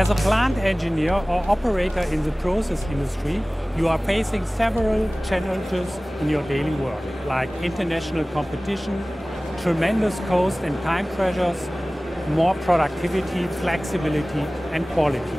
As a plant engineer or operator in the process industry, you are facing several challenges in your daily work, like international competition, tremendous cost and time pressures, more productivity, flexibility and quality.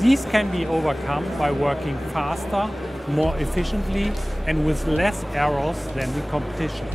These can be overcome by working faster, more efficiently and with less errors than the competition.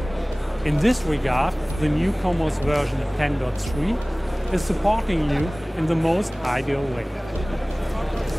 In this regard, the new COMOS version 10.3 is supporting you in the most ideal way.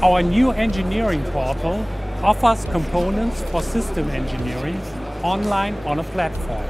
Our new engineering portal offers components for system engineering online on a platform,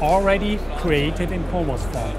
already created in COMOS form.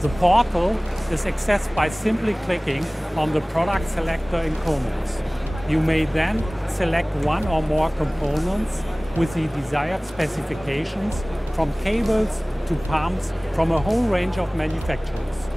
The portal is accessed by simply clicking on the product selector in COMOS. You may then select one or more components with the desired specifications from cables to pumps from a whole range of manufacturers.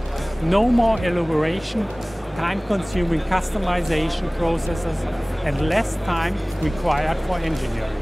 No more elaboration, time-consuming customization processes and less time required for engineering.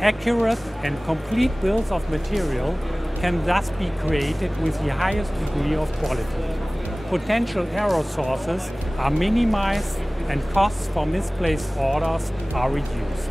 Accurate and complete bills of material can thus be created with the highest degree of quality. Potential error sources are minimized and costs for misplaced orders are reduced.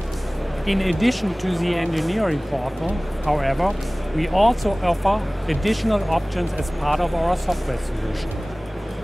In addition to the engineering portal, however, we also offer additional options as part of our software solution.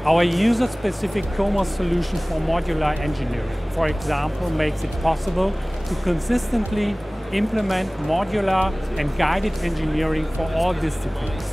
Our user-specific COMOS solution for modular engineering, for example, makes it possible to consistently implement modular and guided engineering for all disciplines,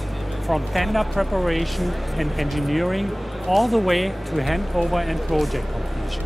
from tender preparation and engineering all the way to handover and project completion.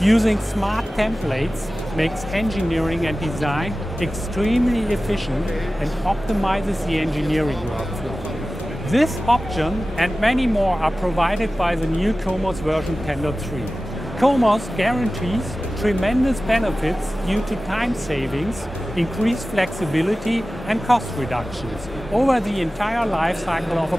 Using smart templates makes engineering and design extremely efficient and optimizes the engineering workflow. This option and many more are provided by the new COMOS version 10.3. COMOS guarantees tremendous benefits due to time savings, increased flexibility and cost reductions over the entire life cycle of a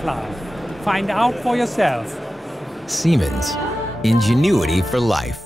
plant. Find out for yourself. Siemens. Ingenuity for life.